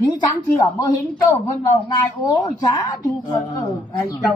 ผีทั้งเถื่อบ่เห็นโตเพิ่นเว้าง่ายโอ้ยสาธุเพิ่นเออให้เจ้า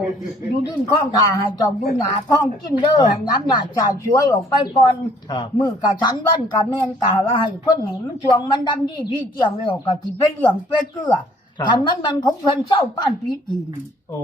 อยู่ดินข้องทาให้เจ้าอยู่หน้าข้องกินเด้อให้น้ำหน้าชาช่วยออกไปก่อน ครับมือกะฉันวันกะแม่นกะว่าให้คนเห็นมันช่วงมันดำดีพี่เกี่ยงแล้วกะสิไปเลี้ยงไปเกลือครับทันมันมันของเพิ่นเศร้าป้านปีทีนโอ้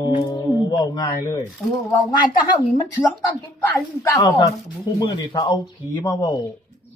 เว้าง่ายเลยเออเว่าง่ายแต่เฮานี่มันเถียงกันจนตายยิ่งกล้าเอาพคอรับมันก็บ่ผู้มือนี่ถ้าเอาผีมาเว้า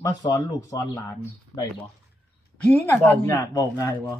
มาสอนลูกสอนหลานได้บ่ผีน่ะบก็อกยากบอกง่ายบ่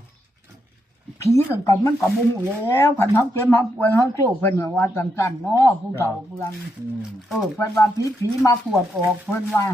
ผีนั่นก็มันก็บ่ฮู้แล้วคันเฮาเจ็บเฮาป่วยเฮาโชคเพิ่นว่าว่าจังซั่นเนาะผู้เฒ่าผู้นั้นอืมเออเพิ่นว่าผีผีมาปวดออกเพิ่นว่า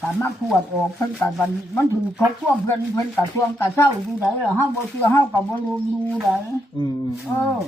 ถ้ามาปวดออกเพิ่นก็มันมันถึงครบช่วงเพิ่นเพิ่นก็ช่วงก็เศร้าอยู่ไดแล้วเฮาบ่เชื่อเฮาก็บ่รู้ดูไดอืมอืมเออ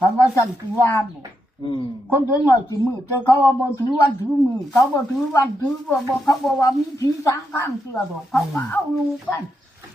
คำว่าสั่นคือว่าบ่อืมคนตัวน้อยสิมือแต่เขาว่าบ่ถือวันถือมือเขาบ่ถือวันถือบ่บ่เขาบอกว่ามีผีสางข้างเสือดอกเขาก็เอาอยู่กัน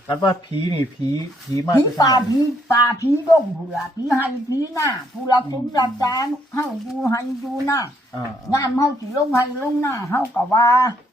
กันว่าผีนี่ผีผีมาผีจากป่าไหนผีป่าผีดงผู้ละผีหันผีหน้าผู้รับสมรับจานเฮาดูหันดูหน้าอ่าน้ำเฮาสิลงให้ลงหน้าเฮาก็ว่า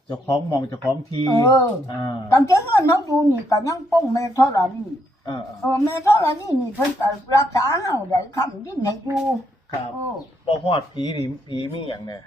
เจ้าของมองเจ้าของทีเอออ่าตั้งแต่เงินเฮาดูนี่ก็ยังป้องแม่เท่าไหร่นี่เออเออแม่เท่าไหร่นี่นี่เพิ่นก็รักษาเฮาได้คำยิ่งให้อยู่ครับโอ้บ่ฮอดผีนี่ผีมีหยังแน่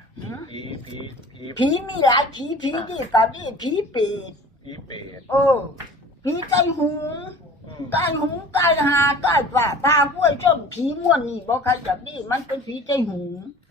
ผีผีผีผีมีหลายผีผีดีก็ดีผีเปรตผีเปรตเออ ผีใจหูอืมใต้หูใต้หาใต้ฝ่าพากล้วยส้มผีม่วนนี่บ่ใครจับนี่มันเป็นผีใจหู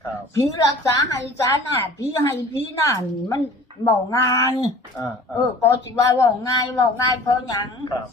ครับผีรักษาให้สาหน้าผีให้ผีหน้านี่มันเบาง่ายอ่าเออก็สิว่าเว้าง่ายเว้าง่ายเพราะหยังครับ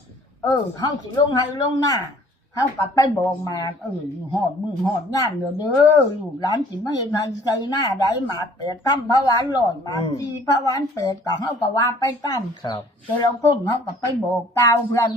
เออเฮาสิลงให้ลงหน้า เฮากลับไปบอกมาเออหอดมือหอดงานเด้อเด้อลูกหลานสิมาเฮ็ดให้ใส่หน้าได้หมาแปดคำพระหวานหลอดหมาสีพระหวานแปดก็เฮาก็ว่าไปตามครับแต่เราคนเขาก็ไปบอกกล่าวเพื่อน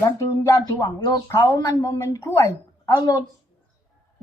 ยันตื่นยันถ่วงรถเขามันโมมันคุ้ยเอารถ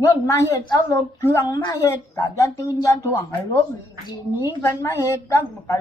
ยนต์มาเฮ็ดเอารถเครื่องมาเฮ็ดก็ยันตื่นยันถ่วงไอ้รถดีนี้เพิ่นมาเฮ็ดตั้งก็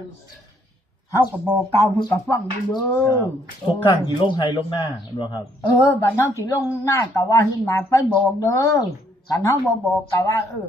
เขาก็บอกกล่าวเพื่อก็ฟังอยู่เด้คอรับทุกครั้งที่ลงไห้ลงหน้าเนาะครับ เออบัดเฮาสิลงหน้าก็ว่าหินมาไปบอกเด้อคันเฮาบ่บอกก็ว่า เออ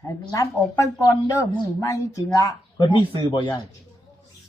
ให้นับออกไปก่อนเด้อมื้อไม่สิละเพิ่นมีซื้อบ่ยาย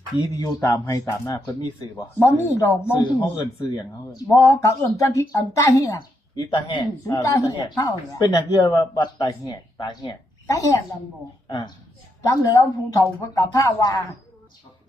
ผีที่อยู่ตามไห้ตามหน้าเพิ่นมีซื้อบ่บ่มีดอกบ่ซื้อมีเขาเอิ้นซื้อหยังเขาเอิ้นบ่ก็เอื้อมจะพิอันตาเหียผีตาแหกถึงอ่าตาผีเหีตายแหกเท่าเนี่ยเป็นหยังเกี่ยวว่าวัดตาแหกตาแหกตาเหียนั่นบ่อ่าจังแล้วผู้เฒ่าเพิ่นก็พาว่า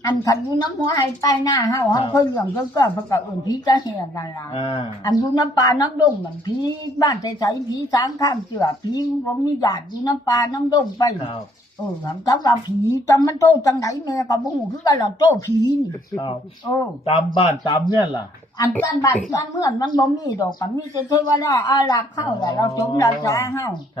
อันคันอยู่น้ำหัวให้ใต้หน้าเฮาเฮาเพิ่นเรื่องก็ก็เพิ่นก็เอิ้นผีตาเหียนั่นล่ะอ่าอันอยู่น้ำปลาน้ำดงมันผีบ้านใสๆผีสามข้างเสือผีบ่มีญาติอยู่น้ำปลาน้ำดงไปครับเออถามจักว่าผีจังมันโตจังไหนแม่ก็บ่ฮู้คือกันล่ะโตผีนี่ครับโอ้ตามบ้านตามเงื่อนล่ะ อันกันบ้านกันเมืองมันบ่มีดอกก็มีแต่เทวดาอารักษ์เฮาแหละเราสมราชาเฮาค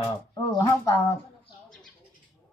รับ เออเฮาก็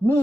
มี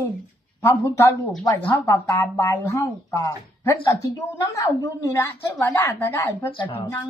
พระพุทธรูปไว้เฮาก็กราบไหว้เฮาก็เพิ่นก็สิอยู่น้ำเฮาอยู่นี่ล่ะเทวดาก็ได้ เพิ่นก็สินั่ง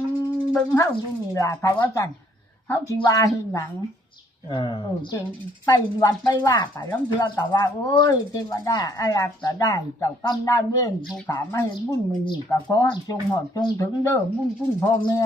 เบิ่งเฮาอยู่นี่ล่ะเขาว่าซั่นเฮาสิว่าเฮ็ดหยังเออสิไปวัดไปว่าก็ลางเทื่อก็ว่า โอ้ยเทวดาอารักษ์ก็ได้ เจ้ากรรมนายเวรผู้ขามาเฮ็ดบุญมื้อนี้ก็ขอให้จงหอดจงถึงเด้อบุญคุณพ่อแม่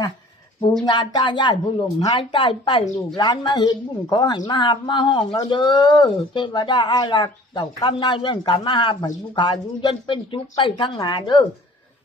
ปู่ย่าตายายผู้หลมหายใจไปลูกหลานมาเห็นบุญขอให้มาหับมาห้องเอาเด้อเทวดาอารักษ์เจ้ากรรมนายเวรกรรมมาหับให้ผู้ขาอยู่เย็นเป็นสุขไปทั้งหน้าเด้อ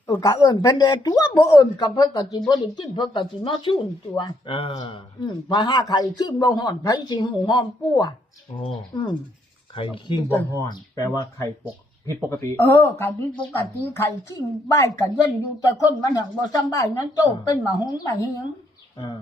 เออกะเอิ้นเพิ่นเด้ตัวบ่เอิ้นกับเพิ่นก็สิบ่ได้กินเพิ่นก็สิมาสู้ตัวอ่าอืมพาหาไข่ขี้บ่ฮ้อนไผสิหูหอมปัวโอ้อืมไข่ขิงบ่ฮ้อน แปลว่าไข่ปก ผิดปกติ เออไข่ผิดปกติไข่ขี้ใบายก็เย็นอยู่แต่คนมันหังบ่สำบายนั้นโตเป็นหมาหงมาเหียงอ่า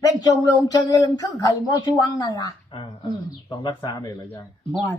เป็นจงโลงเฉลงคือไข่บ่สวงนั่นล่ะ อ่าอืม ต้องรักษาเลยเหรอยายม่อย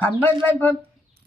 ขันไปไปเพิ่น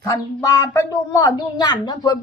ขันบาไปดูหม้อดูย่านนะเพิ่น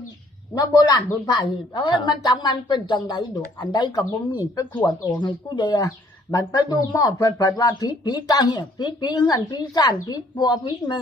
นะโบราณเพิ่นพาเฮ็ดเอ้ยมันจังมันเป็นจังไดดอกอันใดก็บ่มีไปขวดโอ่งให้กูเดะมันไปดูหม้อเพิ่นเพิ่นว่าผีผีตาเหี้ยผีผีเฮือนผีซ่านผีผัวผีแม่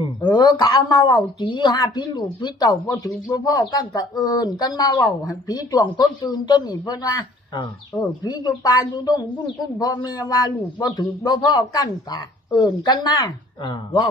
อืม เออก็เอามาเว้าจีหาผีลูกผีเต่าบ่ถือบ่พ่อกันก็เอิ้นกันมาเว้าให้ผีทวงต้นตื่นต้นนี่เพิ่นว่า อ่า เออผีอยู่ป่าอยู่ดงบุญคุณพ่อแม่ว่าลูกบ่ถือบ่พ่อกันก็เอิ้นกันมาอ่าเว้า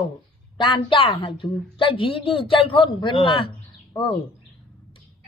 ตามจ้าให้ถือใจผีดีใจคนเพิ่นว่า เออ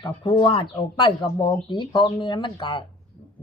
ก็ควาดออกไปก็บอกผีพ่อแม่มันก็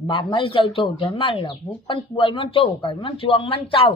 บาปไม่ใส่โทษให้มันล่ะผู้มันป่วยมันโจกันมันช่วงมันเจ้า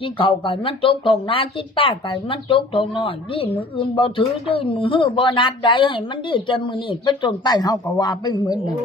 กินเข่าไกันมันจกทองนากินป้าไก่มันจกทองน้อยดีมืออื่นบ่ถือด้วยมือฮื้อบ่นับใดให้มันดีจะมือนี่ไปจนต้นไปเฮาก็ว่าไปเหมือนนั่น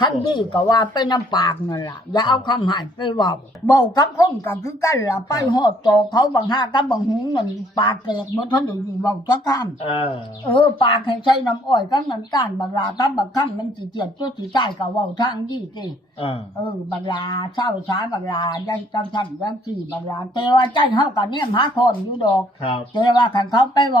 คันดีก็ว่าไปน้ำปากนั่นล่ะ อย่าเอาคำหายไปเว้าเว้ากับคนก็คือกันล่ะไปฮอดต่อเขาบางห้ากับบางหุงนั่นปากแตกหมดเท่านี้เว้าจักคำเออ เออ ปากให้ใช้น้ำอ้อยกับน้ำตาลบางลากับบางคำมันสิเจียดตัวสิใต้ก็เว้าทางดีสิเออ เออบางลาเช้าช้าบางลายังจังทันยังสี่บางลาแต่ว่าใจเฮาก็เนี่ยหาคนอยู่ดอก ครับ แต่ว่าคันเขาไปเว้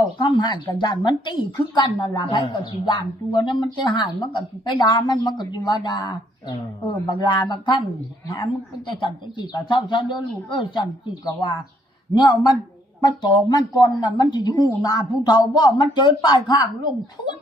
าคำหายกันยานมันตีคือกันนั่นล่ะเออไผก็สิยานตัวนั้นมันจะหายมันก็สิไปด่ามันมันก็สิว่าด่าเออเออบางลาบางคำหามันก็จะสั่นจังซี่ก็เศร้าซะเด้อลูกเอ้ยสั่นสิก็ว่าเนี่ยมันมันตอกมันก่อนน่ะมันสิหูหน้าผู้เฒ่าบ่มันเจอป้ายข้างลงทุน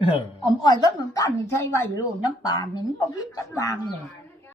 เอออมอ้อยก็เหมือนกันนี่ใช้ไว้ลูกน้ำปลานี่มันบ่คิดจักบางเลยเ